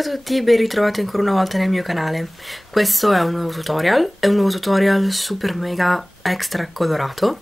Ciao a tutti, ben ritrovati ancora una volta nel mio canale. Questo è un nuovo tutorial, è un nuovo tutorial super mega extra colorato.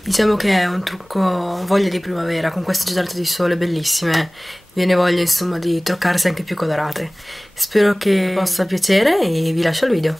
Diciamo che è un trucco voglia di primavera, con queste giornate di sole bellissime, viene voglia insomma di truccarsi anche più colorate. Spero che possa piacere e vi lascio il video.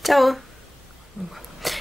Ciao!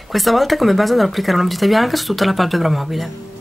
Questa volta come base andrò ad applicare una matita bianca su tutta la palpebra mobile.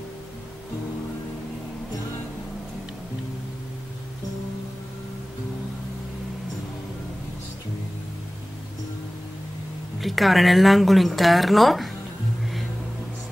Applicare nell'angolo interno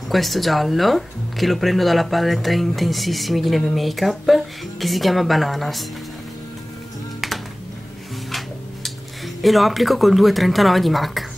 questo giallo che lo prendo dalla palette intensissimi di neve makeup che si chiama bananas. E lo applico col 239 di MAC.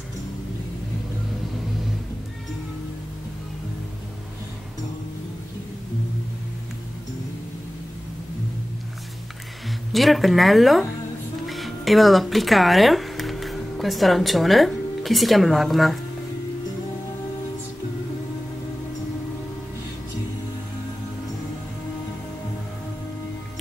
Giro il pennello e vado ad applicare questo arancione che si chiama Magma.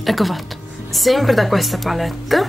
Ecco fatto. Sempre da questa palette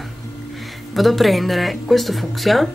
vado a prendere questo fucsia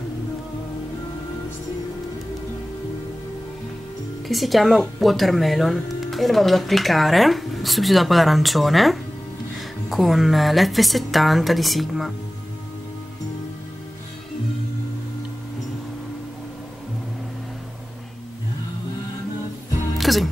che si chiama Watermelon e lo vado ad applicare subito dopo l'arancione con l'F70 di Sigma. Così.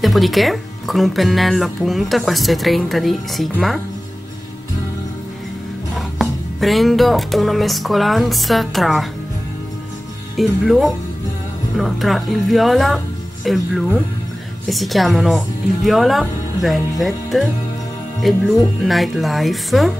Dopodiché con un pennello a punta questo è 30 di Sigma prendo una mescolanza tra il blu no, tra il viola e il blu che si chiamano il viola velvet e il blu nightlife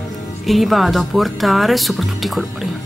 e li vado a portare sopra tutti i colori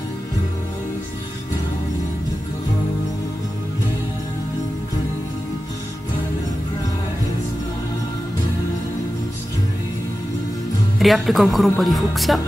riapplico ancora un po' di fucsia.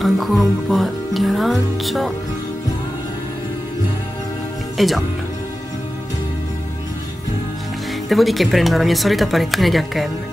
Ancora un po' di arancio. E giallo. Dopodiché prendo la mia solita palettina di H&M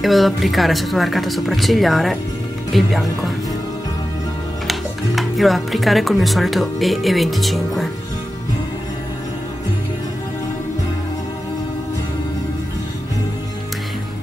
e vado ad applicare sotto l'arcata sopraccigliare il bianco. Io vado ad applicare col mio solito E25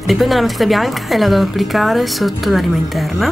riprendo la matita bianca e la vado ad applicare sotto la rima interna.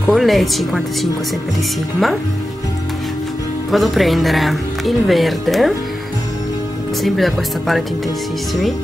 Con le 55 sempre di Sigma vado a prendere il verde sempre da questa palette intensissimi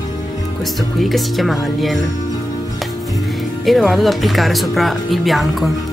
questo qui che si chiama Alien e lo vado ad applicare sopra il bianco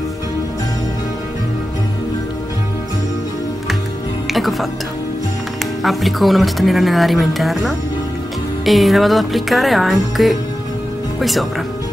ecco fatto. Applico una matita nera nella rima interna e la vado ad applicare anche qui sopra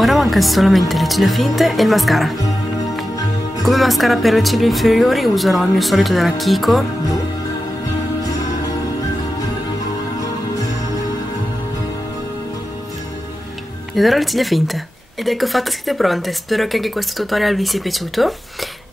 Ora mancano solamente le ciglia finte e il mascara. Come mascara per le ciglia inferiori userò il mio solito della Kiko blu. Ed ora le ciglia finte. Ed ecco fatte siete pronte, spero che anche questo tutorial vi sia piaciuto.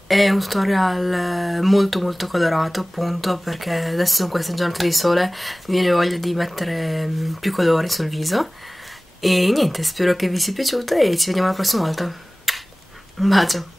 È un tutorial eh, molto molto colorato appunto perché adesso in queste giornate di sole mi viene voglia di mettere mm, più colori sul viso e niente, spero che vi sia piaciuta e ci vediamo la prossima volta. Un bacio!